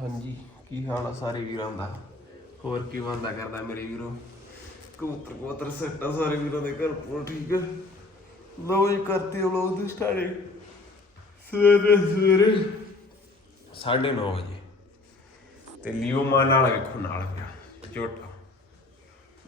ਹਾਂਜੀ, ਕੀ ਹਾਲ ਆ ਸਾਰੇ ਵੀਰਾਂ ਦਾ? ਹੋਰ ਕੀ ਬੰਦਾ ਕਰਦਾ ਮੇਰੇ ਵੀਰੋ? ਕਬੂਤਰ ਕਬੂਤਰ ਸੱਟਾ ਸਾਰੇ ਵੀਰਾਂ ਦੇ ਘਰ ਪੂਰਾ ਠੀਕ ਹੈ ਲਓ ਜੀ, ਕਰਤੀ ਲੋਕ ਦੀ ਸਟਾਰਟਿੰਗ ਸਵੇਰੇ ਸਵੇਰੇ। 9:30 ਵਜੇ। ਤੇ ਲਿਓ ਮਾਂ ਨਾਲ ਵੇਖੋ, ਨਾਲ ਪਿਆ ਝੋਟਾ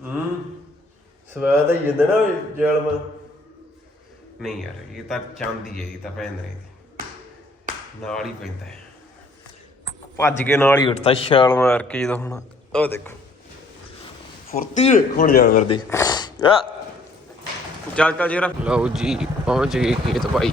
ਹੂੰ? ਸਵਾਦ ਹੀ ਜਿੱਦ ਨਾ ਜਲਮਾ ਨਹੀਂ ਯਾਰ, ਇਹ ਤਾਂ ਚਾਂਦੀ ਹੈ, ਇਹ ਤਾਂ ਪੈਂਦੇ ਦੀ ਨਾਲ ਹੀ ਪੈਂਦਾ ਹੈ। ਭੱਜ ਕੇ ਨਾਲ ਹੀ ਉੱਠਦਾ, ਛਾਲ ਮਾਰ ਕੇ ਜਦੋਂ ਹੁਣ। ਉਹ ਦੇਖੋ। ਫੁਰਤੀ ਹੁਣ ਜਾਨਵਰ ਦੀ ਆ ਚੱਲ ਚੱਲ ਜਰਾ। ਲਓ ਜੀ, ਪਹੁੰਚ ਗਏ ਖੇਤ ਭਾਈ।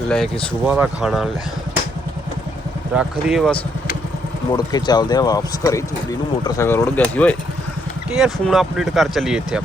ਲੈ ਕੇ ਸਵੇਰ ਦਾ ਖਾਣਾ ਲੈ। ਰੱਖ ਦਈਏ ਬਸ। ਮੁੜ ਕੇ ਚੱਲਦੇ ਆ ਵਾਪਸ। ਘਰੇ ਥੋੜੀ ਨੂੰ ਮੋਟਰਸਾਈਕਲ ਰੁੜ ਗਿਆ ਸੀ ਓਏ। ਕਿ ਯਾਰ ਫੋਨ ਅਪਡੇਟ ਕਰ ਚੱਲੀਏ ਇੱਥੇ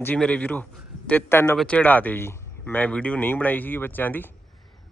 ਜੀ ਮੇਰੇ ਵੀਰੋ, ਤੇ ਤਿੰਨ ਬੱਚੇ ਢਾਤੇ ਜੀ। ਮੈਂ ਵੀਡੀਓ ਨਹੀਂ ਬਣਾਈ ਸੀ ਬੱਚਿਆਂ ਦੀ।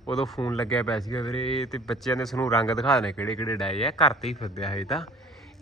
ਉਦੋਂ ਫੋਨ ਲੱਗਿਆ ਪਿਆ ਸੀਗਾ ਵੀਰੇ, ਤੇ ਬੱਚਿਆਂ ਦੇ ਸਾਨੂੰ ਰੰਗ ਦਿਖਾ ਦੇਣੇ ਕਿਹੜੇ ਕਿਹੜੇ ਡਾਏ ਆ। ਘਰ ਤੇ ਹੀ ਫਿਰਦੇ ਆ ਹਜੇ ਤਾਂ।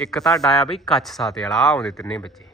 ਇੱਕ ਤਾਂ ਡਾਇਆ ਬਈ ਕੱਚ ਸਾਤੇ ਵਾਲਾ ਆ ਆਉਂਦੇ ਤਿੰਨੇ ਬੱਚੇ।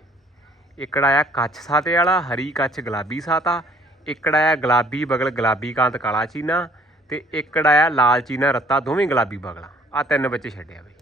ਇੱਕ ਡਾਇਆ ਕੱਚ ਸਾਤੇ ਵਾਲਾ, ਹਰੀ ਕੱਚ ਗੁਲਾਬੀ ਸਾਤਾ। ਇੱਕ ਡਾਇਆ ਗੁਲਾਬੀ ਬਗਲ ਗੁਲਾਬੀ ਕਾਂਤ ਕਾਲਾ ਚੀਨਾ। ਤੇ ਇੱਕ ਡਾਇਆ ਲਾਲ ਚੀਨਾ ਰੱਤਾ, ਦੋਵੇਂ ਗੁਲਾਬੀ ਬਗਲਾ ਆ। ਤਿੰਨ ਬੱਚੇ ਛੱਡਿਆ ਬਈ।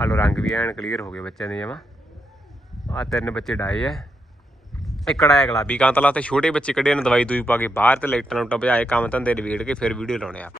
ਆ ਲੋ ਰੰਗ ਵੀ ਐਨ ਕਲੀਅਰ ਹੋ ਗਏ ਬੱਚਿਆਂ ਦੇ ਜਮਾ। ਆ ਤਿੰਨ ਬੱਚੇ ਡਾਏ ਆ। ਇੱਕ ਡਾਇਆ ਗੁਲਾਬੀ ਕਾਂਤਲਾ ਤੇ ਛੋਟੇ ਬੱਚੇ ਕੱਢੇ ਨੇ ਦਵਾਈ ਦੂਈ ਪਾ ਕੇ ਬਾਹਰ ਤੇ ਲਾਈਟਾਂ ਲੂਟਾਂ ਭਜਾਏ, ਕੰਮ ਧੰਦੇ ਨਿਬੇੜ ਕੇ ਫਿਰ ਵੀਡੀਓ ਲਾਉਣੇ ਆ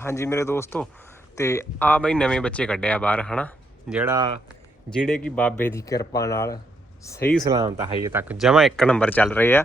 ਹਾਂਜੀ ਮੇਰੇ ਦੋਸਤੋ, ਤੇ ਆ ਬਈ ਨਵੇਂ ਬੱਚੇ ਕੱਢਿਆ ਬਾਹਰ, ਹਨਾ? ਜਿਹੜਾ, ਜਿਹੜੇ ਕਿ ਬਾਬੇ ਦੀ ਕਿਰਪਾ ਨਾਲ ਸਹੀ ਸਲਾਮਤ ਆ ਹਜੇ ਤੱਕ, ਜਮਾ ਇੱਕ ਨੰਬਰ ਚੱਲ ਰਹੇ ਆ।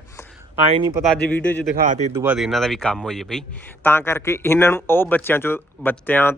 ਆਈ ਨਹੀਂ ਪਤਾ, ਅੱਜ ਵੀਡੀਓ 'ਚ ਦਿਖਾ ਤੇ ਇਦੋਂ ਬਾਅਦ ਇਹਨਾਂ ਦਾ ਵੀ ਕੰਮ ਹੋ ਜੇ ਬਈ। ਤਾਂ ਕਰਕੇ ਇਹਨਾਂ ਨੂੰ, ਉਹ ਬੱਚਿਆਂ 'ਚੋਂ, ਬੱਚਿਆਂ,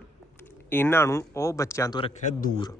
ਇਹਨਾਂ ਨੂੰ ਉਹ ਬੱਚਿਆਂ ਤੋਂ ਰੱਖਿਆ ਦੂਰ।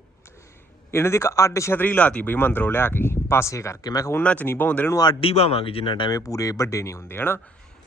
ਇਹਨਾਂ ਦੀ ਇੱਕ ਅੱਡ ਛਤਰੀ ਲਾਤੀ ਬਈ ਮੰਦਰੋਂ ਲਿਆ ਕੇ, ਪਾਸੇ ਕਰਕੇ। ਮੈਂ ਕਿਹਾ ਉਹਨਾਂ 'ਚ ਨਹੀਂ ਭਾਉਂਦੇ, ਇਹਨਾਂ ਨੂੰ ਅੱਡ ਹੀ ਭਾਵਾਂਗੇ ਜਿੰਨਾ ਟਾਈਮ ਇਹ ਪੂਰੇ ਵੱਡੇ ਨਹੀਂ ਹੁੰਦੇ, ਹਨਾ?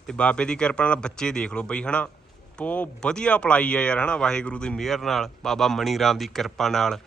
ਤੇ ਬਾਬੇ ਦੀ ਕਿਰਪਾ ਨਾਲ ਬੱਚੇ ਦੇਖ ਲਓ ਬਈ, ਹਨਾ? ਬਹੁਤ ਵਧੀਆ ਪਲਾਈ ਆ ਯਾਰ, ਹਨਾ? ਵਾਹਿਗੁਰੂ ਦੀ ਮਿਹਰ ਨਾਲ, ਬਾਬਾ ਮਣੀ ਰਾਮ ਦੀ ਕਿਰਪਾ ਨਾਲ।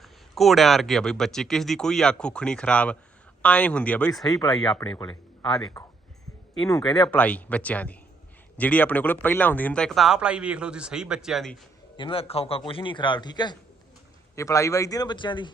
ਘੋੜਿਆਂ ਵਰਗੇ ਆ ਬਈ ਬੱਚੇ, ਕਿਸੇ ਦੀ ਕੋਈ ਅੱਖ ਉੱਖ ਨਹੀਂ ਖਰਾਬ। ਐਂ ਹੁੰਦੀ ਆ ਬਈ ਸਹੀ ਪਲਾਈ ਆ ਆਪਣੇ ਕੋਲੇ। ਆਹ ਦੇਖੋ, ਇਹਨੂੰ ਕਹਿੰਦੇ ਆ ਪਲਾਈ ਬੱਚਿਆਂ ਦੀ। ਜਿਹੜੀ ਆਪਣੇ ਕੋਲੇ ਪਹਿਲਾਂ ਹੁੰਦੀ ਹੁਣ ਤਾਂ ਇੱਕ ਤਾਂ ਆਹ ਪਲਾਈ ਵੇਖ ਲਓ ਤੁਸੀਂ, ਸਹੀ ਬੱਚਿਆਂ ਦੀ। ਇਹਨਾਂ ਦਾ ਅੱਖਾਂ ਉੱਖਾਂ ਕੁਝ ਨਹੀਂ ਖਰਾਬ, ਠੀਕ ਹੈ? ਇਹ ਪਲਾਈ ਵੱਜਦੀ ਨਾ ਬੱਚਿਆਂ ਦੀ।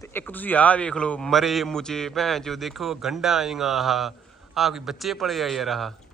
ਤੇ ਇੱਕ ਤੁਸੀਂ ਆਹ ਵੇਖ ਲਓ, ਮਰੇ ਮੁਚੇ, ਭੈਣ ਚੋ ਦੇਖੋ, ਗੰਢਾਂ ਆਈਆਂ, ਆਹ। ਆਹ ਕੋਈ ਬੱਚੇ ਪਲੇ ਆ ਯਾਰ, ਆਹ।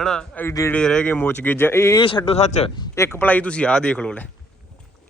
ਹਨਾ? ਐਡੇ ਐਡੇ ਰਹਿ ਗਏ ਮੋਚ ਗਏ ਜਾਂ- ਇਹ ਇਹ ਛੱਡੋ ਸੱਚ। ਇੱਕ ਪਲਾਈ ਤੁਸੀਂ ਆਹ ਦੇਖ ਲਓ ਲੈ।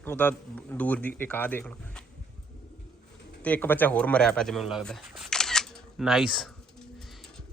ਉਹ ਤਾਂ ਦੂਰ ਦੀ ਇੱਕ ਆਹ ਦੇਖ ਲਓ। ਤੇ ਇੱਕ ਬੱਚਾ ਹੋਰ ਮਰਿਆ ਪਿਆ ਜਿਵੇਂ ਮੈਨੂੰ ਲੱਗਦਾ। ਨਾਈਸ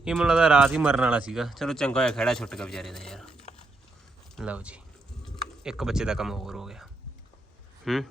ਇਹ ਮੈਨੂੰ ਲੱਗਦਾ ਰਾਤ ਹੀ ਮਰਨ ਵਾਲਾ ਸੀਗਾ। ਚਲੋ ਚੰਗਾ ਹੋਇਆ ਖੜਾ ਛੁੱਟ ਗਿਆ ਵਿਚਾਰੇ ਦਾ ਯਾਰ। ਲਓ ਜੀ। ਇੱਕ ਬੱਚੇ ਦਾ ਕੰਮ ਹੋਰ ਹੋ ਗਿਆ। ਹੂੰ?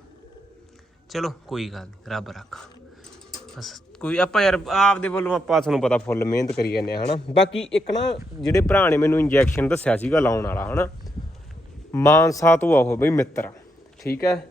ਚਲੋ, ਕੋਈ ਗੱਲ ਨਹੀਂ ਰੱਬ ਰੱਖਾ। ਬਸ ਕੋਈ ਆਪਾਂ ਯਾਰ, ਆਪਦੇ ਵੱਲੋਂ ਆਪਾਂ ਤੁਹਾਨੂੰ ਪਤਾ ਫੁੱਲ ਮਿਹਨਤ ਕਰੀ ਜਾਂਦੇ ਆ, ਹਨਾ? ਬਾਕੀ ਇੱਕ ਨਾ ਜਿਹੜੇ ਭਰਾ ਨੇ ਮੈਨੂੰ ਇੰਜੈਕਸ਼ਨ ਦੱਸਿਆ ਸੀਗਾ ਲਾਉਣ ਵਾਲਾ, ਹਨਾ? ਮਾਨਸਾ ਤੋਂ ਆਹੋ ਬਈ ਮਿੱਤਰ, ਠੀਕ ਹੈ?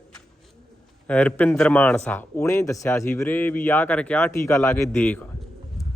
ਰਪਿੰਦਰ ਮਾਨਸਾ, ਉਹਨੇ ਦੱਸਿਆ ਸੀ ਵੀਰੇ ਵੀ ਆਹ ਕਰਕੇ ਆਹ ਟੀਕਾ ਲਾ ਕੇ ਦੇਖ,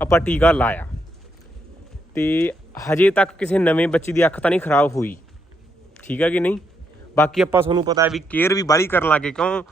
ਆਪਾਂ ਟੀਕਾ ਲਾਇਆ। ਤੇ ਹਜੇ ਤੱਕ ਕਿਸੇ ਨਵੇਂ ਬੱਚੇ ਦੀ ਅੱਖ ਤਾਂ ਨਹੀਂ ਖਰਾਬ ਹੋਈ, ਠੀਕ ਹੈ ਕਿ ਨਹੀਂ? ਬਾਕੀ ਆਪਾਂ ਤੁਹਾਨੂੰ ਪਤਾ ਹੈ ਵੀ ਕੇਅਰ ਵੀ ਬਾਹਲੀ ਕਰਨ ਲੱਗੇ ਕਿਉਂ?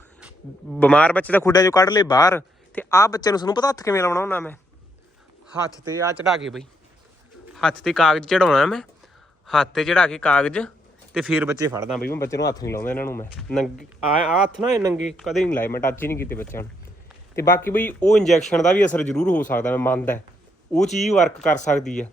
ਬਿਮਾਰ ਬੱਚੇ ਤਾਂ ਖੁੱਡਾਂ ਚੋਂ ਕੱਢ ਲਏ ਬਾਹਰ ਤੇ ਆਹ ਬੱਚੇ ਨੂੰ ਤੁਹਾਨੂੰ ਪਤਾ ਹੱਥ ਕਿਵੇਂ ਲਾਉਣਾ ਹੁੰਦਾ ਮੈਂ। ਹੱਥ ਤੇ ਆ ਚੜਾ ਕੇ ਬਈ। ਹੱਥ ਤੇ ਕਾਗਜ਼ ਚੜਾਉਣਾ ਮੈਂ। ਹੱਥ ਤੇ ਚੜਾ ਕੇ ਕਾਗਜ਼ ਤੇ ਫਿਰ ਬੱਚੇ ਫੜਦਾ ਬਈ। ਮੈਂ ਬੱਚੇ ਨੂੰ ਹੱਥ ਨਹੀਂ ਲਾਉਂਦਾ ਇਹਨਾਂ ਨੂੰ ਮੈਂ। ਨੰਗੇ ਆ ਆਹ ਹੱਥ ਨਾ ਇਹ ਨੰਗੇ ਕਦੇ ਨਹੀਂ ਲਾਏ। ਮੈਂ ਟੱਚ ਹੀ ਨਹੀਂ ਕੀਤੇ ਬੱਚਿਆਂ ਨੂੰ। ਤੇ ਬਾਕੀ ਬਈ ਉਹ ਇੰਜੈਕਸ਼ਨ ਦਾ ਵੀ ਅਸਰ ਜ਼ਰੂਰ ਹੋ ਸਕਦਾ, ਮੈਂ ਮੰਨਦਾ। ਉਹ ਚੀਜ਼ ਵਰਕ ਕਰ ਸਕਦੀ ਆ।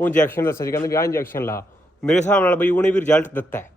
ਉਹ ਇੰਜੈਕਸ਼ਨ ਦੱਸਿਆ ਸੀ, ਕਹਿੰਦੇ ਵੀ ਆਹ ਇੰਜੈਕਸ਼ਨ ਲਾ। ਮੇਰੇ ਹਿਸਾਬ ਨਾਲ ਬਈ ਉਹਨੇ ਵੀ ਰਿਜ਼ਲਟ ਦਿੱਤਾ। ਹੈ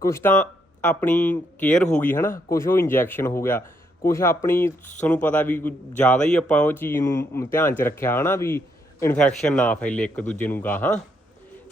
ਕੁਝ ਤਾਂ ਆਪਣੀ ਕੇਅਰ ਹੋ ਗਈ, ਹਨਾ? ਕੁਝ ਉਹ ਇੰਜੈਕਸ਼ਨ ਹੋ ਗਿਆ। ਕੁਝ ਆਪਣੀ ਤੁਹਾਨੂੰ ਪਤਾ ਵੀ ਕੁਝ ਜ਼ਿਆਦਾ ਹੀ ਆਪਾਂ ਉਹ ਚੀਜ਼ ਨੂੰ ਧਿਆਨ 'ਚ ਰੱਖਿਆ ਹਨਾ ਵੀ ਇਨਫੈਕਸ਼ਨ ਨਾ ਫੈਲੇ ਇੱਕ ਦੂਜੇ ਨੂੰ ਗਾਹਾਂ।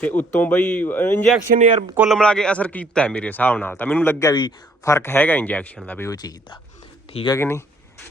ਤੇ ਉੱਤੋਂ ਬਈ ਇੰਜੈਕਸ਼ਨ ਯਾਰ ਕੁੱਲ ਮਿਲਾ ਕੇ ਅਸਰ ਕੀਤਾ ਹੈ ਮੇਰੇ ਹਿਸਾਬ ਨਾਲ। ਤਾਂ ਮੈਨੂੰ ਲੱਗਿਆ ਵੀ ਫ਼ਰਕ ਹੈਗਾ ਇੰਜੈਕਸ਼ਨ ਦਾ ਵੀ ਉਹ ਚੀਜ਼ ਦਾ। ਠੀਕ ਹੈ ਕਿ ਨਹੀਂ?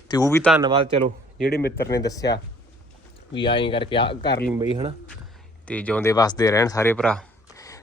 ਤੇ ਉਹ ਵੀ ਧੰਨਵਾਦ, ਚਲੋ, ਜਿਹੜੇ ਮਿੱਤਰ ਨੇ ਦੱਸਿਆ ਵੀ ਆਏ ਕਰਕੇ ਆ ਕਰ ਲਈ ਬਈ ਹਨਾ। ਤੇ ਜਿਉਂਦੇ ਵਸਦੇ ਰਹਿਣ ਸਾਰੇ ਭਰਾ।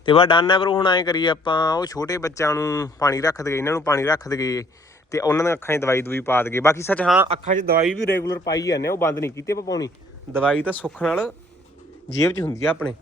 ਤੇ ਵਾ ਡਨ ਹੈ ਬਰੋ ਹੁਣ ਐਂ ਕਰੀਏ ਆਪਾਂ, ਉਹ ਛੋਟੇ ਬੱਚਿਆਂ ਨੂੰ ਪਾਣੀ ਰੱਖ ਦਈਏ, ਇਹਨਾਂ ਨੂੰ ਪਾਣੀ ਰੱਖ ਦਈਏ। ਤੇ ਉਹਨਾਂ ਦੀਆਂ ਅੱਖਾਂ 'ਚ ਦਵਾਈ ਦਵਾਈ ਪਾ ਦਈਏ। ਬਾਕੀ ਸੱਚ ਹਾਂ, ਅੱਖਾਂ 'ਚ ਦਵਾਈ ਵੀ ਰੈਗੂਲਰ ਪਾਈ ਜਾਂਦੇ ਆ, ਉਹ ਬੰਦ ਨਹੀਂ ਕੀਤੀ ਆਪਾਂ ਪਾਉਣੀ। ਦਵਾਈ ਤਾਂ ਸੁੱਖ ਨਾਲ ਜੇਬ 'ਚ ਹੁੰਦੀ ਆ ਆਪਣੇ।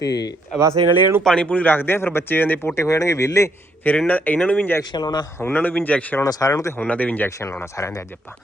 ਤੇ ਬਸ ਇਹਨਾਂ ਲਈ ਇਹਨੂੰ ਪਾਣੀ ਪੂਣੀ ਰੱਖਦੇ ਆ, ਫਿਰ ਬੱਚੇ ਦੇ ਪੋਟੇ ਹੋ ਜਾਣਗੇ ਵਿਹਲੇ। ਫਿਰ ਇਹਨਾਂ ਇਹਨਾਂ ਨੂੰ ਵੀ ਇੰਜੈਕਸ਼ਨ ਲਾਉਣਾ, ਉਹਨਾਂ ਨੂੰ ਵੀ ਇੰਜੈਕਸ਼ਨ ਲਾਉਣਾ, ਸਾਰਿਆਂ ਨੂੰ ਤੇ ਉਹਨਾਂ ਦੇ ਵੀ ਇੰਜੈਕਸ਼ਨ ਲਾਉਣਾ ਸਾਰਿਆਂ ਦੇ ਅੱਜ ਆਪਾਂ।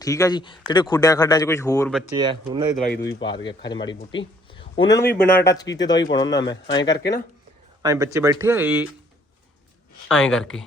ਠੀਕ ਆ ਜੀ? ਜਿਹੜੇ ਖੁੱਡਿਆਂ ਖੱਡਾਂ 'ਚ ਕੁਝ ਹੋਰ ਬੱਚੇ ਆ, ਉਹਨਾਂ ਦੀ ਦਵਾਈ ਦੂਈ ਪਾ ਦੇ ਅੱਖਾਂ 'ਚ ਮਾੜੀ ਮੋਟੀ। ਉਹਨਾਂ ਨੂੰ ਵੀ ਬਿਨਾਂ ਟੱਚ ਕੀਤੇ ਦਵਾਈ ਪਾਉਣਾ ਮੈਂ। ਐਂ ਕਰਕੇ ਨਾ, ਐਂ ਬੱਚੇ ਬੈਠੇ ਆ, ਇਹ ਐਂ ਕਰਕੇ।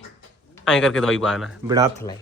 ਐਂ ਕਰਕੇ ਦਵਾਈ ਪਾ ਦੇਣਾ। ਬਿਨਾਂ ਹੱਥ ਲਾਏ।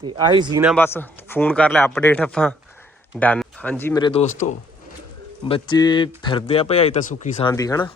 ਤੇ ਆਹੀ ਸੀ ਨਾ ਬਸ ਫੋਨ ਕਰ ਲਿਆ ਅਪਡੇਟ ਆਪਾਂ। ਡਨ ਹਾਂਜੀ ਮੇਰੇ ਦੋਸਤੋ ਬੱਚੇ ਫਿਰਦੇ ਆ ਭਜਾਈ ਤਾਂ ਸੁੱਖੀ ਸਾਂਦੀ ਹਨਾ?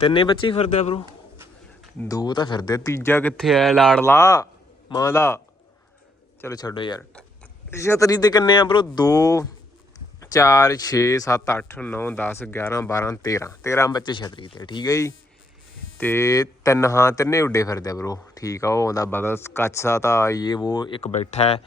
ਤਿੰਨੇ ਬੱਚੇ ਹੀ ਫਿਰਦੇ ਆ ਬ్రో ਦੋ ਤਾਂ ਫਿਰਦੇ ਆ, ਤੀਜਾ ਕਿੱਥੇ ਆ? ਲਾੜਲਾ ਮਾਂ ਦਾ। ਚਲੋ ਛੱਡੋ ਯਾਰ। ਛਤਰੀ ਦੇ ਕਿੰਨੇ ਆ ਬ్రో 2 4 6 7 8 9 10 11 12 13 13 ਬੱਚੇ ਛਤਰੀ ਤੇ ਠੀਕ ਹੈ ਜੀ? ਤੇ ਤਿੰਨ ਹਾਂ, ਤਿੰਨੇ ਉੱਡੇ ਫਿਰਦੇ ਆ ਬ్రో ਠੀਕ ਆ, ਉਹ ਆਉਂਦਾ ਬਗਲ, ਕੱਚਾ ਤਾਂ ਇਹ ਉਹ ਇੱਕ ਬੈਠਾ ਹੈ।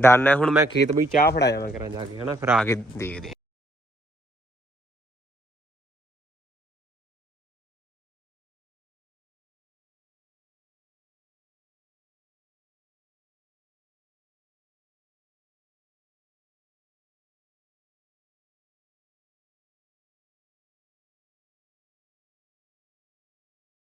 ਡਨ ਹੈ ਹੁਣ ਮੈਂ ਖੇਤ ਬਈ ਚਾਹ ਫੜਾ ਜਾਵਾਂ ਕਰਾਂ ਜਾ ਕੇ, ਹਨਾ, ਫਿਰ ਆ ਕੇ ਦੇਖਦੇ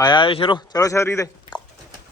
ਆਇਆ ਆਇਆ ਸ਼ੁਰੂ, ਚਲੋ ਸ਼ਰੀ ਦੇ।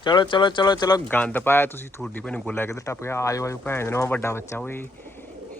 ਚਲੋ ਚਲੋ ਚਲੋ ਚਲੋ, ਗੰਦ ਪਾਇਆ ਤੁਸੀਂ, ਤੁਹਾਡੀ ਭੈਣ ਨੂੰ ਗੋਲਾ ਕਿਤੇ ਟੱਪ ਗਿਆ? ਆਜੋ ਆਜੋ ਭੈਣ ਨੂੰ ਵੱਡਾ ਬੱਚਾ, ਓਏ।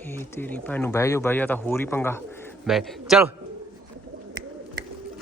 ਇਹ ਤੇਰੀ ਭੈਣ ਨੂੰ ਬਹਿ ਜਾਓ, ਬਹਿ ਜਾ, ਤਾਂ ਹੋਰ ਹੀ ਪੰਗਾ। ਮੈਂ, ਚਲੋ।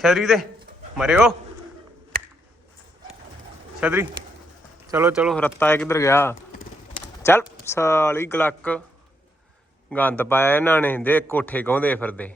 ਸ਼ਰੀ ਦੇ, ਮਰਿਓ। ਸ਼ਦਰੀ ਚਲੋ ਚਲੋ, ਰੱਤਾ ਕਿੱਧਰ ਗਿਆ? ਚੱਲ, ਸਾਲੀ ਗਲੱਕ। ਗੰਦ ਪਾਇਆ ਇਹਨਾਂ ਨੇ, ਦੇ ਕੋਠੇ ਗਾਉਂਦੇ ਫਿਰਦੇ।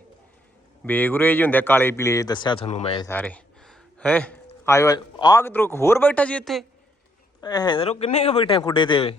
ਬੇਗੁਰੇ ਜਿਹੇ ਹੁੰਦੇ, ਕਾਲੇ ਪੀਲੇ ਦੱਸਿਆ ਤੁਹਾਨੂੰ ਮੈਂ ਸਾਰੇ। ਹੈ? ਆਇਓ। ਆ ਕਿਧਰੋਂ ਹੋਰ ਬੈਠਾ ਜੀ ਇੱਥੇ? ਐ ਦਰੋ ਕਿੰਨੇ ਕੁ ਬੈਠੇ ਆ ਖੁੱਡੇ ਤੇ ਵੇ?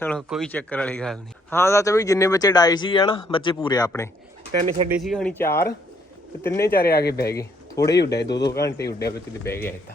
ਚਲੋ ਕੋਈ ਚੱਕਰ ਵਾਲੀ ਗੱਲ ਨਹੀਂ। ਹਾਂ ਸੱਚ ਵੀ ਜਿੰਨੇ ਬੱਚੇ ਡਾਈ ਸੀ ਨਾ ਬੱਚੇ ਪੂਰੇ ਆਪਣੇ। ਤਿੰਨ ਛੱਡੇ ਸੀ ਹਣੀ ਚਾਰ ਤੇ ਤਿੰਨੇ ਚਾਰੇ ਆ ਕੇ ਬਹਿ ਗਏ। ਥੋੜੇ ਹੀ ਉੱਡੇ ਦੋ ਦੋ ਘੰਟੇ ਉੱਡੇ ਬੱਚੇ ਤੇ ਬਹਿ ਗਏ ਤਾਂ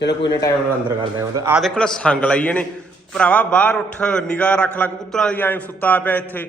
ਚਲੋ ਕੋਈ ਨਾ ਟਾਈਮ ਨਾਲ ਅੰਦਰ ਕਰਦੇ ਆ ਆ ਦੇਖੋ ਲੈ ਸੰਗ ਲਾਈ ਇਹਨੇ। ਭਰਾਵਾ ਬਾਹਰ ਉੱਠ ਨਿਗਾਹ ਰੱਖ ਲੈ ਕਬੂਤਰਾਂ ਦੀ ਐਂ ਸੁੱਤਾ ਪਿਆ ਇੱਥੇ।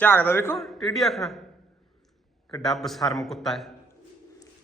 ਝਾਕਦਾ ਵੇਖੋ ਟੀਡੀ ਅੱਖਾਂ ਕਿੱਡਾ ਬਸਰਮ ਕੁੱਤਾ ਹੈ।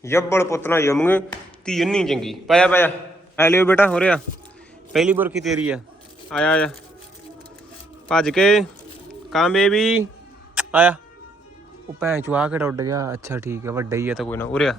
ਯੱਬੜ ਪੁੱਤਨਾ ਯਮਗੇ ਤੀ ਇੰਨੀ ਚੰਗੀ। ਪਾਇਆ ਪਾਇਆ। ਐ ਲਿਓ ਬੇਟਾ ਹੋ ਰਿਆ ਪਹਿਲੀ ਬੁਰਕੀ ਤੇਰੀ ਆ। ਆਇਆ ਆਇਆ। ਭੱਜ ਕੇ। ਕਾਂ ਬੇਬੀ ਆਇਆ। ਉਹ ਭੈਣ ਚੋ ਆ ਕੇ ਉੱਡ ਗਿਆ। ਅੱਛਾ ਠੀਕ ਹੈ ਵੱਡਾ ਹੀ ਆ ਤਾਂ ਕੋਈ ਨਾ। ਉਰਿਆ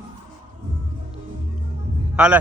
ਆ। ਲੈ।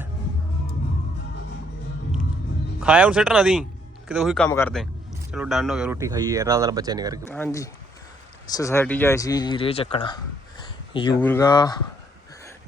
ਖਾਇਆ ਹੁਣ ਸਿੱਟਣਾ ਦੀ। ਕਿਤੇ ਉਹੀ ਕੰਮ ਕਰਦੇ। ਚਲੋ ਡਨ ਹੋ ਗਿਆ। ਰੋਟੀ ਖਾਈਏ। ਯਾਰ ਨਾਲ ਨਾਲ ਬੱਚੇ ਨੇ ਕਰਕੇ। ਹਾਂਜੀ। ਸੋਸਾਇਟੀ ਜਾਈ ਸੀ ਰੇ ਚੱਕਣਾ। ਯੂਰਗਾ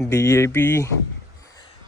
ਡੀਏਪੀ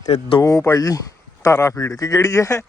ਤੇ ਦੋ ਭਾਈ ਤਾਰਾ ਫੀਡ ਕਿ ਕਿਹੜੀ ਹੈ?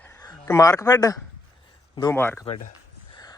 ਕਿ ਮਾਰਕ ਫੈਡ? ਦੋ ਮਾਰਕ ਫੈਡ।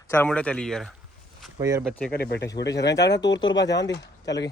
ਚੱਲ ਮੁੰਡਾ ਚਲੀ ਯਾਰ। ਬਈ ਯਾਰ ਬੱਚੇ ਘਰੇ ਬੈਠੇ ਛੋਟੇ ਛੜਾਂ ਚੱਲ ਤੋਰ ਤੋਰ ਬਸ ਜਾਣ ਦੇ। ਚੱਲ ਗਏ।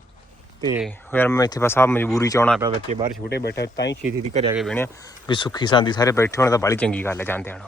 ਤੇ ਯਾਰ ਮੈਂ ਇੱਥੇ ਬਸ ਆ ਮਜਬੂਰੀ ਚ ਆਉਣਾ ਪਿਆ ਬੱਚੇ ਬਾਹਰ, ਛੋਟੇ ਬੈਠੇ, ਤਾਂ ਹੀ ਛੇਤੀ ਦੀ ਘਰੇ ਆ ਕੇ ਬਹਿਣਿਆ ਵੀ ਸੁੱਖੀ ਸਾਂਦੀ ਸਾਰੇ ਬੈਠੇ ਹੋਣ ਤਾਂ ਬੜੀ ਚੰਗੀ ਗੱਲ ਹੈ ਜਾਂਦੇ ਹਨ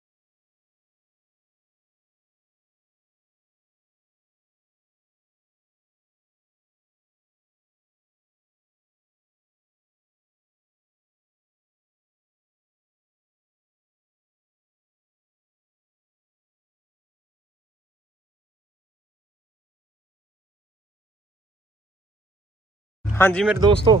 ਹਾਂਜੀ ਮੇਰੇ ਦੋਸਤੋ,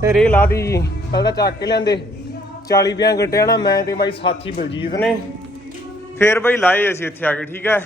ਤੇ ਰੇ ਲਾਦੀ ਜੀ ਕੱਲ ਚੱਕ ਕੇ ਲਿਆਂਦੇ। 40 ਪਿਆਂ ਗੱਟਿਆ ਨਾ ਮੈਂ ਤੇ ਬਾਈ ਸਾਥੀ ਬਲਜੀਤ ਨੇ। ਫੇਰ ਬਾਈ ਲਾਏ ਅਸੀਂ ਇੱਥੇ ਆ ਕੇ, ਠੀਕ ਹੈ?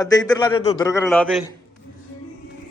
ਅੱਧੇ ਇੱਧਰ ਲਾਤੇ, ਅੱਧੇ ਉੱਧਰ ਕਰ ਲਾਤੇ।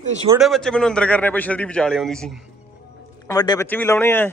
ਤੇ ਛੋਟੇ ਬੱਚੇ ਮੈਨੂੰ ਅੰਦਰ ਕਰਨੇ ਪਏ ਛਲਦੀ ਵਿਚਾਲੇ ਆਉਂਦੀ ਸੀ। ਵੱਡੇ ਬੱਚੇ ਵੀ ਲਾਉਣੇ ਆ,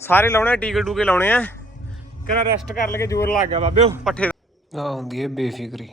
ਸਾਰੇ ਲਾਉਣੇ ਆ, ਟੀਕੇ ਟੂਕੇ ਲਾਉਣੇ ਆ। ਕਹਿੰਦਾ ਰੈਸਟ ਕਰ ਲਗੇ ਜ਼ੋਰ ਲੱਗ ਗਿਆ ਬਾਬਿਓ, ਪੱਠੇ ਆ ਹੁੰਦੀ ਹੈ ਬੇਫਿਕਰੀ।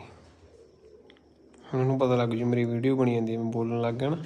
ਹੁਣ ਉਹਨੂੰ ਪਤਾ ਲੱਗ ਜੂ, ਮੇਰੀ ਵੀਡੀਓ ਬਣੀ ਜਾਂਦੀ ਹੈ, ਮੈਂ ਬੋਲਣ ਲੱਗ ਗਿਆ ਨਾ।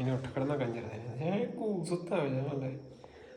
ਇਹਨੇ ਉੱਠ ਖੜਨਾ ਕੰਜਰ ਦੇ ਹੈ ਕੂ ਸੁੱਤਾ ਹੋ ਜਾ ਲੈ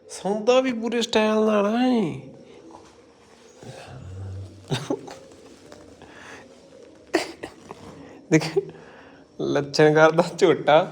ਸੌਂਦਾ ਵੀ ਪੂਰੇ ਸਟਾਈਲ ਨਾਲ, ਹੈ। ਦੇਖ ਲੱਛਣ ਕਰਦਾ ਝੋਟਾ।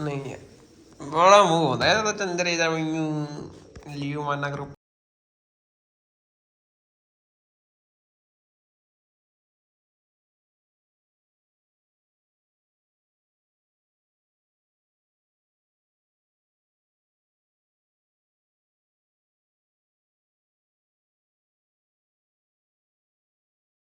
ਨਹੀਂ ਬੜਾ ਮੂੰਹ ਹੁੰਦਾ ਇਹ ਤਾਂ ਚੰਦਰੇ ਦਾ ਮੈਨੂੰ ਲਿਓ ਮਾਨਾ ਕਰੋ।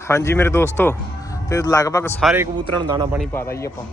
ਹਾਂਜੀ ਮੇਰੇ ਦੋਸਤੋ, ਤੇ ਲਗਭਗ ਸਾਰੇ ਕਬੂਤਰਾਂ ਨੂੰ ਦਾਣਾ ਪਾਣੀ ਪਾਤਾ ਜੀ ਆਪਾਂ।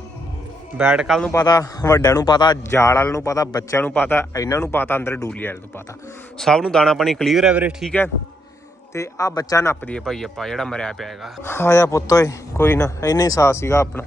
ਬੈਟ ਕੱਲ ਨੂੰ ਪਤਾ ਵੱਡਿਆਂ ਨੂੰ ਪਾਤਾ ਜਾਲ ਵਾਲਿਆਂ ਨੂੰ ਪਤਾ ਬੱਚਿਆਂ ਨੂੰ ਪਾਤਾ ਇਹਨਾਂ ਨੂੰ ਪਤਾ ਅੰਦਰ ਡੂਲੀ ਵਾਲੇ ਨੂੰ ਪਤਾ ਸਭ ਨੂੰ ਦਾਣਾ ਪਾਣੀ ਕਲੀਅਰ ਹੈ ਵੀਰੇ, ਠੀਕ ਹੈ? ਤੇ ਆ ਬੱਚਾ ਨੱਪ ਦਈਏ ਭਾਈ ਆਪਾਂ, ਜਿਹੜਾ ਮਰਿਆ ਪਿਆ ਹੈਗਾ। ਆ ਜਾ ਪੁੱਤ ਓਏ, ਕੋਈ ਨਾ, ਇੰਨਾ ਹੀ ਸਾਥ ਸੀਗਾ ਆਪਣਾ।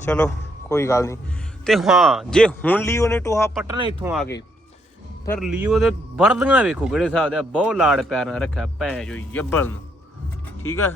ਚਲੋ, ਕੋਈ ਗੱਲ ਨਹੀਂ। ਤੇ ਹਾਂ, ਜੇ ਹੁਣ ਲੀਓ ਨੇ ਟੋਹਾ ਪੱਟਣਾ ਇੱਥੋਂ ਆ ਕੇ, ਫਿਰ ਲੀਓ ਦੇ ਵਰਦੀਆਂ ਵੇਖੋ ਕਿਹੜੇ ਹਿਸਾਬ ਦੇ ਬਹੁਤ ਲਾੜ ਪਿਆਰ ਨਾਲ ਰੱਖਿਆ, ਭੈਣ ਜੋ ਯੱਬਲ ਨੂੰ। ਠੀਕ ਹੈ?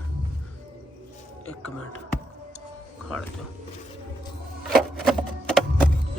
ਇੱਕ ਮਿੰਟ। ਖੜ ਜਾ।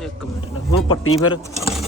ਇੱਕ ਮਿੰਟ ਨਾ। ਹੁਣ ਪੱਟੀ ਫਿਰ।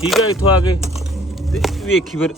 ਠੀਕ ਹੈ ਇੱਥੋਂ ਆ ਕੇ। ਤੇ ਵੇਖੀ ਫਿਰ।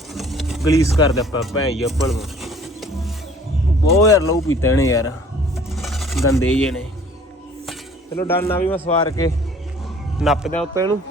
ਗਲੀਸ ਕਰਦੇ ਆਪਾਂ। ਭੈਣ ਯੱਬਲ ਨੂੰ। ਬਹੁਤ ਯਾਰ ਲਹੂ ਪੀਤਾ ਇਹਨੇ ਯਾਰ। ਗੰਦੇ ਜੇ ਨੇ। ਚਲੋ ਡਾਨਾ ਵੀ ਮੈਂ ਸਵਾਰ ਕੇ ਨੱਪਦਾ ਉੱਤੇ ਇਹਨੂੰ।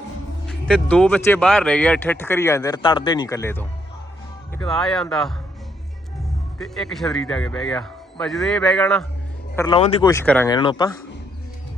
ਤੇ ਦੋ ਬੱਚੇ ਬਾਹਰ ਰਹਿ ਗਏ ਠਿੱਠ ਕਰੀ ਜਾਂਦੇ ਰ ਤੜਦੇ ਨਹੀਂ ਇਕੱਲੇ ਤੋਂ। ਇੱਕ ਤਾਂ ਆ ਜਾਂਦਾ। ਤੇ ਇੱਕ ਛਤਰੀ ਤੇ ਆ ਕੇ ਬਹਿ ਗਿਆ। ਬਜਦੇ ਇਹ ਬਹਿ ਗਿਆ ਨਾ ਫਿਰ ਲਾਉਣ ਦੀ ਕੋਸ਼ਿਸ਼ ਕਰਾਂਗੇ ਇਹਨਾਂ ਨੂੰ ਆਪਾਂ।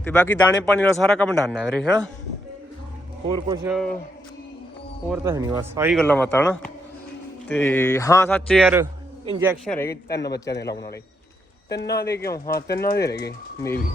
ਤੇ ਬਾਕੀ ਦਾਣੇ ਪਾਣੀ ਨਾਲ ਸਾਰਾ ਕੰਮ ਡਾਨਾ ਵੀਰੇ, ਹਨਾ? ਹੋਰ ਕੁਝ ਹੋਰ ਤਾਂ ਹੈ ਨਹੀਂ ਬਸ, ਆਹੀ ਗੱਲਾਂ ਬਾਤਾਂ, ਹਨਾ? ਤੇ ਹਾਂ, ਸੱਚ ਯਾਰ ਇੰਜੈਕਸ਼ਨ ਰਹਿ ਗਏ ਤਿੰਨ ਬੱਚਿਆਂ ਦੇ ਲਾਉਣ ਵਾਲੇ। ਤਿੰਨਾਂ ਦੇ ਕਿਉਂ? ਹਾਂ, ਤਿੰਨਾਂ ਦੇ ਰਹਿ ਗਏ ਮੇਬੀ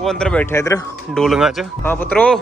ਉਹ ਅੰਦਰ ਬੈਠੇ ਇਧਰ, ਡੋਲੀਆਂ 'ਚ। ਹਾਂ, ਪੁੱਤਰੋ,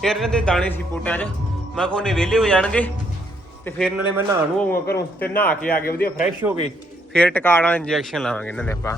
ਫਿਰ ਇਹਨਾਂ ਦੇ ਦਾਣੇ ਸੀ ਪੋਟਿਆਂ 'ਚ। ਮੈਂ ਕੋਨੇ ਵਿਹਲੇ ਹੋ ਜਾਣਗੇ। ਤੇ ਫਿਰ ਨਾਲੇ ਮੈਂ ਨਹਾ ਨੂੰ ਆਉਂਗਾ ਘਰੋਂ, ਤੇ ਨਹਾ ਕੇ ਆ ਕੇ ਵਧੀਆ ਫਰੈਸ਼ ਹੋ ਗਏ। ਫਿਰ ਟਿਕਾਣਾ ਇੰਜੈਕਸ਼ਨ ਲਾਵਾਂਗੇ ਇਹਨਾਂ ਦੇ ਆਪਾਂ।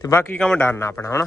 ਤੇ ਬਾਕੀ ਕੰਮ ਡਰਨਾ ਆਪਣਾ ਹਨਾ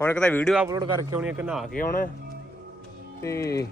ਹੁਣ ਇੱਕ ਤਾਂ ਵੀਡੀਓ ਅਪਲੋਡ ਕਰਕੇ ਆਉਣੀ ਹੈ ਨਹਾ ਕੇ ਆਉਣਾ। ਤੇ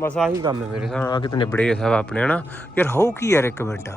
ਬਸ ਆਹੀ ਕੰਮ ਹੈ ਮੇਰੇ ਹਿਸਾਬ ਨਾਲ ਕਿਤੇ ਨਿਬੜੇ ਸਭ ਆਪਣੇ, ਹਨਾ? ਯਾਰ ਹੋ ਕੀ ਯਾਰ ਇੱਕ ਮਿੰਟ?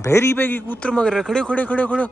ਬਹਿਰੀ ਪੈ ਗਈ ਕੂਤਰ ਮਗਰ ਖੜੇ ਖੜੇ ਖੜੇ ਖੜੇ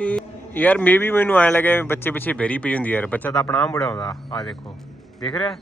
ਇਹ ਯਾਰ ਮੇਬੀ ਮੈਨੂੰ ਐ ਲੱਗਿਆ ਬੱਚੇ ਪਿੱਛੇ ਬਹਿਰੀ ਪਈ ਹੁੰਦੀ ਯਾਰ, ਬੱਚਾ ਤਾਂ ਆਪਣਾ ਆਮ ਬੜਾਉਂਦਾ ਆ ਦੇਖੋ। ਦੇਖ ਰਿਹਾ?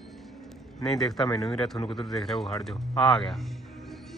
ਨਹੀਂ ਦੇਖਦਾ ਮੈਨੂੰ ਵੀ ਰਿਹਾ, ਤੁਹਾਨੂੰ ਕਿੱਧਰ ਦੇਖ ਰਿਹਾ, ਉਹ ਹਟ ਜਾਓ। ਆ ਆ ਗਿਆ।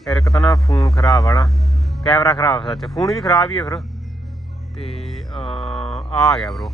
ਯਾਰ ਇੱਕ ਤਾਂ ਨਾ ਫੋਨ ਖਰਾਬ ਆ ਨਾ। ਕੈਮਰਾ ਖਰਾਬ ਸੱਚ। ਫੋਨ ਵੀ ਖਰਾਬ ਹੀ ਹੈ ਫਿਰ। ਤੇ ਅਹ, ਆ ਗਿਆ ਬ్రో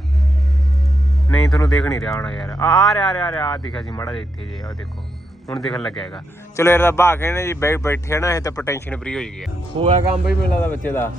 ਨਹੀਂ ਤੁਹਾਨੂੰ ਦੇਖ ਨਹੀਂ ਰਿਹਾ ਹੋਣਾ ਯਾਰ। ਆ ਆ ਰਿਹਾ ਆ ਰਿਹਾ ਆ ਰਿਹਾ। ਆ ਦਿਖਿਆ ਸੀ ਮੜਾ ਇੱਥੇ ਜੇ ਆ ਦੇਖੋ। ਹੁਣ ਦਿਖਣ ਲੱਗਿਆ ਹੈਗਾ। ਚਲੋ ਯਾਰ ਬਾਹ ਕੇ ਨੇ ਜੀ ਬੈਠੇ ਆ ਨਾ ਇਹ ਤਾਂ ਪੋਟੈਂਸ਼ਨ ਫਰੀ ਹੋ ਗਈ ਆ ਹੋਇਆ ਕੰਮ ਬਈ ਮੈਨੂੰ ਲੱਗਦਾ ਬੱਚੇ ਦਾ।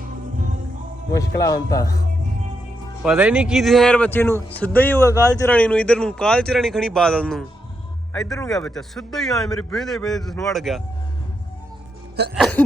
ਮੁਸ਼ਕਲ ਆ ਹੁਣ ਤਾਂ। ਪਤਾ ਹੀ ਨਹੀਂ ਕੀ ਦਿਸਿਆ ਯਾਰ ਬੱਚੇ ਨੂੰ। ਸਿੱਧਾ ਹੀ ਹੋਇਆ ਕਾਲ ਚਰਾਣੀ ਨੂੰ ਇਧਰ ਨੂੰ। ਕਾਲ ਚਰਾਣੀ ਖਣੀ ਬਾਦਲ ਨੂੰ। ਇਧਰ ਨੂੰ ਗਿਆ ਬੱਚਾ। ਸਿੱਧਾ ਹੀ ਆਏ ਮੇਰੇ ਬੇਦੇ ਬੇਦੇ ਤੇ ਸੁਣਵੜ ਗਿਆ।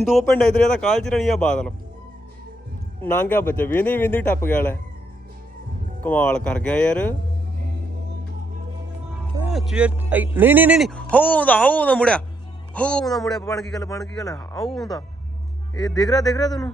ਦੋ ਪਿੰਡ ਇਧਰ ਇਹਦਾ ਕਾਲ ਚਰਾਣੀ ਆ ਬਾਦਲ। ਨਾਂਗਾ ਬੱਚਾ, ਵੇਂਦੇ ਵੇਂਦੇ ਟੱਪ ਗਿਆ ਲੈ। ਕਮਾਲ ਕਰ ਗਿਆ ਯਾਰ। ਆ ਨਹੀਂ ਨਹੀਂ ਨਹੀਂ ਹੋ ਆਉਂਦਾ ਹੋ ਆਉਂਦਾ ਮੁੜਿਆ। ਹੋ ਆਉਂਦਾ ਮੁੜਿਆ, ਬਣ ਕੀ ਗੱਲ, ਬਣ ਕੀ ਗੱਲ, ਆਉ ਆਉਂਦਾ। ਇਹ ਦਿਖ ਰਿਹਾ ਦਿਖ ਰਿਹਾ ਤੈਨੂੰ?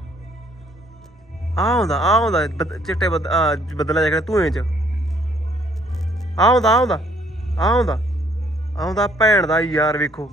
ਆ ਆਉਂਦਾ ਆ ਆਉਂਦਾ ਚਿੱਟੇ ਬਦ ਆਹ ਬੱਦਲਾ ਜਿਹੜਾ ਧੂਏ ਚ। ਆ ਆਉਂਦਾ ਆ ਆਉਂਦਾ ਆ ਆਉਂਦਾ। ਆਉਂਦਾ ਭੈਣ ਦਾ ਯਾਰ ਵੇਖੋ।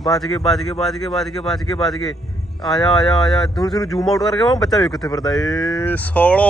ਬਚ ਗਏ ਬਚ ਗਏ ਬਚ ਗਏ ਬਚ ਗਏ ਬਚ ਗਏ ਬਚ ਗਏ। ਆ ਜਾ ਆ ਜਾ ਆ ਜਾ ਤੂੰ ਤੈਨੂੰ ਜ਼ੂਮ ਆਊਟ ਕਰਕੇ ਮੈਂ ਬੱਚਾ ਵੇਖ ਕਿੱਥੇ ਫਿਰਦਾ ਏ। ਸਾਲਾ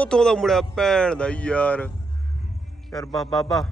ਉਥੋਂ ਦਾ ਮੁੜਿਆ ਭੈਣ ਦਾ ਯਾਰ। ਯਾਰ ਬਾਬਾ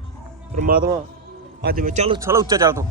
ਪਰਮਾਤਮਾ, ਅੱਜ ਚੱਲ, ਸਾਲਾ ਉੱਚਾ ਚੱਲ ਤੂੰ।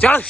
ਚੱਲ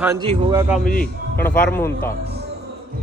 ਹਾਂਜੀ, ਹੋ ਗਿਆ ਕੰਮ ਜੀ ਕਨਫਰਮ ਹੁਣ ਤਾਂ।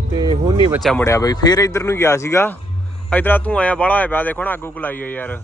ਤੇ ਹੁਣ ਨਹੀਂ ਬੱਚਾ ਮੁੜਿਆ ਬਈ, ਫੇਰ ਇੱਧਰ ਨੂੰ ਗਿਆ ਸੀਗਾ। ਇਧਰ ਤੂੰ ਆਇਆ ਬੜਾ ਹੋਇਆ ਪਿਆ, ਦੇਖੋ ਨਾ, ਅੱਗੋਂ ਕੁਲਾਈ ਹੋਈ ਯਾਰ।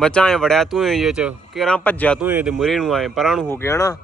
ਬੱਚਾ ਐ ਵੜਿਆ ਤੂੰ ਜੇ ਚ ਕਿਰਾਂ ਭੱਜਿਆ ਤੂੰ ਦੇ ਮੁਰੇ ਨੂੰ ਆਏ, ਪਰਾਂ ਨੂੰ ਹੋ ਕੇ ਨਾ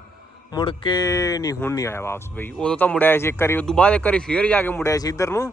ਮੁੜ ਕੇ ਨਹੀਂ ਹੁਣ ਨਹੀਂ ਆਇਆ ਵਾਪਸ ਬਈ। ਉਦੋਂ ਤਾਂ ਮੁੜਿਆ ਸੀ ਇੱਕ ਵਾਰੀ, ਉਦੋਂ ਬਾਅਦ ਇੱਕ ਵਾਰੀ ਫੇਰ ਜਾ ਕੇ ਮੁੜਿਆ ਸੀ ਇੱਧਰ ਨੂੰ।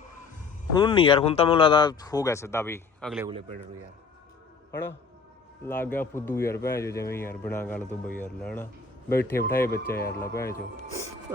ਹੁਣ ਨਹੀਂ ਯਾਰ, ਹੁਣ ਤਾਂ ਮੈਨੂੰ ਲੱਗਦਾ ਹੋ ਗਿਆ ਸਿੱਧਾ ਵੀ ਅਗਲੇ ਅਗਲੇ ਪਿੰਡ ਨੂੰ ਯਾਰ। ਹਨਾ? ਲੱਗ ਗਿਆ ਫੁੱਦੂ ਯਾਰ ਭੈਣ ਜੋ ਜਿਵੇਂ ਯਾਰ, ਬਿਨਾਂ ਗੱਲ ਤੋਂ ਬਈ ਯਾਰ ਲੈਣਾ ਬੈਠੇ ਬਿਠਾਏ ਬੱਚਾ ਯਾਰ, ਲਾ ਭੈਣ ਚੋ।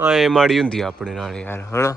ਐ ਮਾੜੀ ਹੁੰਦੀ ਆ ਆਪਣੇ ਨਾਲ ਯਾਰ, ਹਨਾ?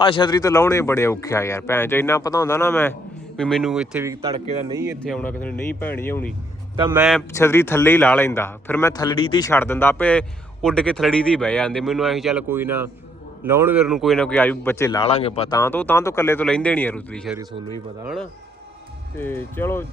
ਆ ਛਤਰੀ ਤਾਂ ਲਾਉਣੇ ਬੜੇ ਔਖੇ ਆ ਯਾਰ, ਭੈਣ ਚੋ, ਇੰਨਾ ਪਤਾ ਹੁੰਦਾ ਨਾ ਮੈਂ ਵੀ ਮੈਨੂੰ ਇੱਥੇ ਵੀ ਤੜਕੇ ਦਾ ਨਹੀਂ ਇੱਥੇ ਆਉਣਾ, ਕਿਸੇ ਨੇ ਨਹੀਂ ਭੈਣੀ ਆਉਣੀ। ਤਾਂ ਮੈਂ ਛਤਰੀ ਥੱਲੇ ਹੀ ਲਾ ਲੈਂਦਾ, ਫਿਰ ਮੈਂ ਥੱਲੜੀ ਤੇ ਹੀ ਛੱਡ ਦਿੰਦਾ, ਆਪੇ ਉੱਡ ਕੇ ਥੱਲੜੀ ਤੇ ਹੀ ਬਹਿ ਜਾਂਦੇ। ਮੈਨੂੰ ਐਂ ਚੱਲ ਕੋਈ ਨਾ, ਲਾਉਣ ਵੀਰ ਨੂੰ ਕੋਈ ਨਾ ਕੋਈ ਆਜੂ, ਬੱਚੇ ਲਾ ਲਾਂਗੇ ਪਤਾ ਤਾਂ ਤਾਂ ਤੋਂ ਇਕੱਲੇ ਤੋਂ ਲੈਂਦੇ ਨਹੀਂ ਯਾਰ ਉਤਰੀ ਛਤਰੀ, ਤੁਹਾਨੂੰ ਹੀ ਪਤਾ, ਹਨਾ? ਤੇ ਚਲੋ,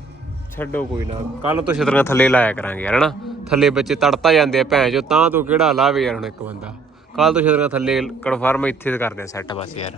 ਛੱਡੋ ਕੋਈ ਨਾ ਕੱਲ ਤੋਂ ਛਤਰੀਆਂ ਥੱਲੇ ਲਾਇਆ ਕਰਾਂਗੇ ਯਾਰ, ਹਨਾ? ਥੱਲੇ ਬੱਚੇ ਤੜਤਾ ਜਾਂਦੇ ਆ ਭੈਣ ਜੋ ਤਾਂ ਤੂੰ ਕਿਹੜਾ ਲਾਵੇ ਯਾਰ ਹੁਣ ਇੱਕ ਬੰਦਾ। ਕੱਲ ਤੋਂ ਛਤਰੀਆਂ ਥੱਲੇ ਕਨਫਰਮ ਇੱਥੇ ਕਰਦੇ ਆ ਸੈੱਟ ਬਸ ਯਾਰ।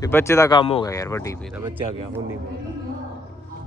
ਤੇ ਬੱਚੇ ਦਾ ਕੰਮ ਹੋ ਗਿਆ ਯਾਰ, ਵੱਡੀ ਪੀ ਦਾ ਬੱਚਾ ਗਿਆ, ਹੁਣ ਨਹੀਂ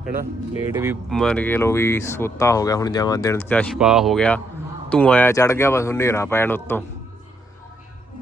ਹੈਨਾ? ਲੇਟ ਵੀ ਮੰਨ ਕੇ ਲੋ ਵੀ ਸੋਤਾ ਹੋ ਗਿਆ, ਹੁਣ ਜਾਵਾਂ ਦਿਨ ਦਾ ਛਪਾ ਹੋ ਗਿਆ। ਤੂੰ ਆਇਆ ਚੜ ਗਿਆ, ਬਸ ਹੁਣ ਹਨੇਰਾ ਪੈਣ ਉੱਤੋਂ।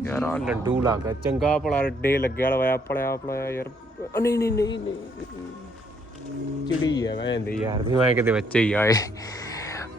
ਯਾਰ ਆ ਲੰਡੂ ਲੱਗ ਗਿਆ ਚੰਗਾ ਭਲਾ ਡੇ ਲੱਗਿਆ, ਲਵਾਇਆ ਪੜਿਆ ਪੜਿਆ ਯਾਰ। ਨਹੀਂ ਨਹੀਂ ਨਹੀਂ ਨਹੀਂ। ਚਿੜੀ ਹੈ ਕਹਿੰਦੇ ਯਾਰ, ਵੀ ਮੈਂ ਕਿਤੇ ਬੱਚੇ ਹੀ ਆਏ।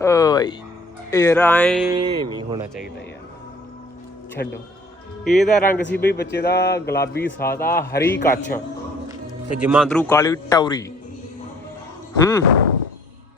ਓ ਭਾਈ ਇਹ ਰਾਏ ਨਹੀਂ ਹੋਣਾ ਚਾਹੀਦਾ ਯਾਰ। ਛੱਡੋ। ਇਹਦਾ ਰੰਗ ਸੀ ਬਈ ਬੱਚੇ ਦਾ ਗੁਲਾਬੀ, ਸਾਦਾ, ਹਰੀ ਕੱਛ ਤੇ ਜਮਾਂਦਰੂ ਕਾਲੀ ਟੌਰੀ। ਹੂੰ।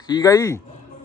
ਠੀਕ ਆ ਜੀ।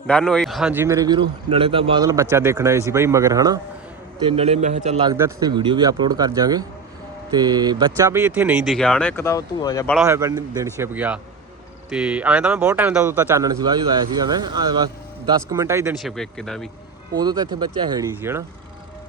ਡਨ ਹੋਈ। ਹਾਂਜੀ ਮੇਰੇ ਵੀਰੋ, ਨਾਲੇ ਤਾਂ ਬਾਦਲ ਬੱਚਾ ਦੇਖਣ ਆਏ ਸੀ ਬਾਈ ਮਗਰ, ਹਨਾ? ਤੇ ਨਲੇ ਮੈਂ ਕਿਹਾ ਚੱਲ ਲੱਗਦਾ ਤੇ ਵੀਡੀਓ ਵੀ ਅਪਲੋਡ ਕਰ ਜਾਾਂਗੇ। ਤੇ ਬੱਚਾ ਵੀ ਇੱਥੇ ਨਹੀਂ ਦਿਖਿਆ, ਹਨਾ? ਇੱਕ ਤਾਂ ਉਹ ਧੂਆਂ ਜਿਹਾ ਬੜਾ ਹੋਇਆ ਪਿਆ, ਦਿਨ ਛਿਪ ਗਿਆ। ਤੇ ਐਂ ਤਾਂ ਮੈਂ ਬਹੁਤ ਟਾਈਮ ਦਾ ਉਦੋਂ ਤਾਂ ਚਾਨਣ ਸੀ ਬਾਅਦ ਜਦੋਂ ਆਇਆ ਸੀਗਾ ਮੈਂ। ਬਸ 10 ਕੁ ਮਿੰਟਾਂ ਹੀ ਦਿਨ ਛਿਪ ਗਿਆ ਕਿਦਾਂ ਵੀ। ਉਦੋਂ ਤਾਂ ਇੱਥੇ ਬੱਚਾ ਹੈ ਨਹੀਂ ਸੀ, ਹਨਾ।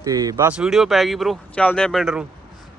ਤੇ ਬਸ ਵੀਡੀਓ ਪੈ ਗਈ ਬ్రో ਚੱਲਦੇ ਆ ਪਿੰਡ ਨੂੰ।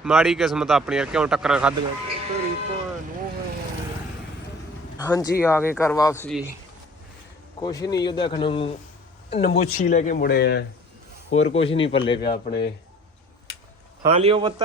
ਮਾੜੀ ਕਿਸਮਤ ਆਪਣੀ ਯਾਰ, ਕਿਉਂ ਟੱਕਰਾਂ ਖਾਧੀਆਂ। ਹਾਂਜੀ, ਆ ਗਏ ਘਰ ਵਾਪਸ ਜੀ। ਕੁਛ ਨਹੀਂ, ਉਹ ਦੇਖਣ ਨੂੰ ਨੰਬੋਛੀ ਲੈ ਕੇ ਮੁੜੇ ਆ। ਹੋਰ ਕੁਛ ਨਹੀਂ ਪੱਲੇ ਪਿਆ ਆਪਣੇ। ਹਾਂ ਲਿਓ ਪੁੱਤ,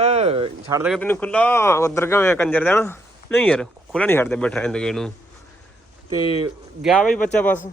ਛੱਡ ਦੇ ਤੈਨੂੰ ਖੁੱਲਾ ਉਧਰ ਕਿਵੇਂ ਕੰਜਰ ਦੇਣਾ ਨਹੀਂ ਯਾਰ ਖੁੱਲਾ ਨਹੀਂ ਛੱਡਦੇ ਬੈਠਾ ਰਹਿੰਦੇ ਨੂੰ। ਤੇ ਗਿਆ ਬਈ ਬੱਚਾ ਬਸ।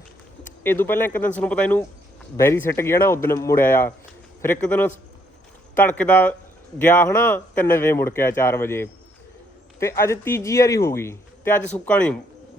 ਇਹ ਤੋਂ ਪਹਿਲਾਂ ਇੱਕ ਦਿਨ ਤੁਹਾਨੂੰ ਪਤਾ ਇਹਨੂੰ ਬੈਰੀ ਸਿੱਟ ਗਿਆ ਨਾ, ਉਦੋਂ ਮੁੜਿਆ ਆ ਫਿਰ ਇੱਕ ਦਿਨ ਧੜਕੇ ਦਾ ਗਿਆ ਹਨਾ 3 ਵਜੇ ਮੁੜ ਕੇ ਆ 4 ਵਜੇ। ਤੇ ਅੱਜ ਤੀਜੀ ਵਾਰੀ ਹੋ ਗਈ ਤੇ ਅੱਜ ਸੁੱਕਾ ਨਹੀਂ,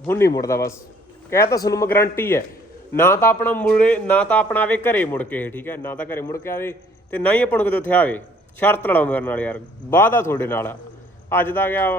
ਹੁਣ ਨਹੀਂ ਮੁੜਦਾ ਬਸ। ਕਹਿ ਤਾਂ ਤੁਹਾਨੂੰ ਮੈਂ ਗਰੰਟੀ ਹੈ, ਨਾ ਤਾਂ ਆਪਣਾ ਮੁੜੇ, ਨਾ ਤਾਂ ਆਪਣਾ ਆਵੇ ਘਰੇ ਮੁੜ ਕੇ ਠੀਕ ਹੈ? ਨਾ ਤਾਂ ਘਰੇ ਮੁੜ ਕੇ ਆਵੇ ਤੇ ਨਾ ਹੀ ਆਪਾਂ ਨੂੰ ਕਿਤੇ ਉੱਥੇ ਆਵੇ। ਸ਼ਰਤ ਲੜਾਓ ਮੇਰੇ ਨਾਲ ਯਾਰ ਵਾਦਾ ਤੁਹਾਡੇ ਨਾਲ ਅੱਜ ਦਾ ਗਿਆ,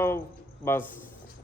ਬਸ,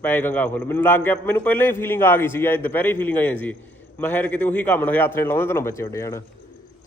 ਪੈ ਗੰਗਾ ਫੁੱਲ। ਮੈਨੂੰ ਲੱਗ ਗਿਆ, ਮੈਨੂੰ ਪਹਿਲਾਂ ਹੀ ਫੀਲਿੰਗ ਆ ਗਈ ਸੀ ਅੱਜ ਦੁਪਹਿਰੇ ਹੀ ਫੀਲਿੰਗ ਆਈ ਸੀ। ਮੈਂ ਹੈਰ ਕਿਤੇ ਉਹੀ ਕੰਮ ਨਾ ਹੱਥ ਨੇ ਲਾਉਂਦੇ ਤਾਂ ਬੱਚੇ ਉੱਡੇ ਜਾਣ।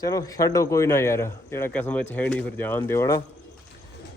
ਚਲੋ ਛੱਡੋ ਕੋਈ ਨਾ ਯਾਰ, ਜਿਹੜਾ ਕਿਸਮਤ ਚ ਹੈ ਨਹੀਂ ਫਿਰ ਜਾਣ ਦਿਓ ਨਾ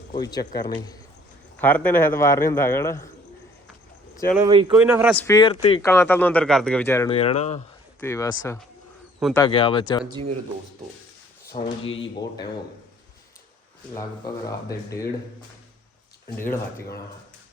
ਕੋਈ ਚੱਕਰ ਨਹੀਂ। ਹਰ ਦਿਨ ਐਤਵਾਰ ਨਹੀਂ ਹੁੰਦਾ ਹੈਗਾ ਨਾ ਚਲੋ ਬਈ, ਕੋਈ ਨਾ ਫਿਰ ਸਫੇਅਰ ਤੇ ਕਾਂਤਲ ਨੂੰ ਅੰਦਰ ਕਰ ਦਗੇ ਵਿਚਾਰੇ ਨੂੰ ਯਾਰ ਨਾ ਤੇ ਬਸ, ਹੁਣ ਤਾਂ ਗਿਆ ਬੱਚਾ। ਹਾਂਜੀ ਮੇਰੇ ਦੋਸਤੋ, ਸੌਂ ਜੀ ਜੀ ਬਹੁਤ ਟਾਈਮ ਹੋ ਗਿਆ। ਲਗਭਗ ਰਾਤ ਦੇ ਡੇਢ ਡੇਢ ਵੱਜ ਗਿਆ ਹੋਣਾ,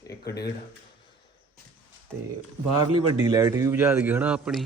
ਇੱਕ ਡੇਢ। ਤੇ ਬਾਹਰਲੀ ਵੱਡੀ ਲਾਈਟ ਵੀ ਬੁਝਾ ਦਈ ਹਨਾ ਆਪਣੀ।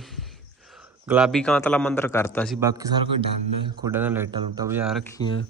ਗੁਲਾਬੀ ਕਾਂਤਲਾ ਮੰਦਰ ਕਰਤਾ ਸੀ, ਬਾਕੀ ਸਾਰਾ ਕੋਈ ਡਨ ਹੈ। ਖੋਡਾਂ ਨਾਲ ਲਾਈਟਾਂ ਲੂਟਾਂ ਬੁਝਾ ਰੱਖੀਆਂ।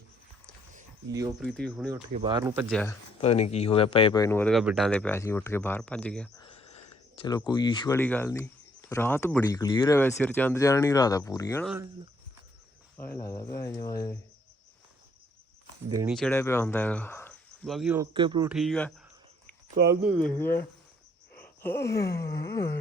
ਲਿਓ ਪ੍ਰੀਤੀ ਹੁਣੇ ਉੱਠ ਕੇ ਬਾਹਰ ਨੂੰ ਭੱਜਿਆ। ਪਤਾ ਨਹੀਂ ਕੀ ਹੋ ਗਿਆ, ਪਏ ਪਏ ਨੂੰ ਉਹਦੇ ਬਿੱਡਾਂ ਦੇ ਪਿਆ ਸੀ, ਉੱਠ ਕੇ ਬਾਹਰ ਭੱਜ ਗਿਆ। ਚਲੋ ਕੋਈ ਇਸ਼ੂ ਵਾਲੀ ਗੱਲ ਨਹੀਂ ਰਾਤ ਬੜੀ ਕਲੀਅਰ ਹੈ ਵੈਸੇ, ਚੰਦ ਚਾਨਣੀ ਰਾਤ ਆ ਪੂਰੀ ਹੈ ਨਾ ਆਏ ਲੱਗਦਾ ਪਿਆ ਜਿਵੇਂ ਦੇਣੀ ਚੜਿਆ ਪਿਆ ਹੁੰਦਾ ਹੈਗਾ। ਬਾਕੀ ਓਕੇ ਪ੍ਰੋ ਠੀਕ ਆ ਕੱਲ ਨੂੰ ਦੇਖਿਆ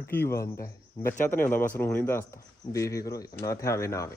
ਕੀ ਬੰਦਾ ਬੱਚਾ ਤਾਂ ਨਹੀਂ ਆਉਂਦਾ, ਬਸ ਨੂੰ ਹੁਣੀ ਦੱਸਤਾ ਬੇਫਿਕਰ ਹੋ ਜਾ, ਨਾ ਇੱਥੇ ਆਵੇ, ਨਾ ਆਵੇ।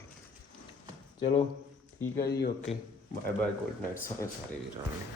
ਚਲੋ, ਠੀਕ ਹੈ ਜੀ, okay. Bye bye good night ਸਾਰੇ ਸਾਰੇ ਵੀਰਾਂ ਨੂੰ।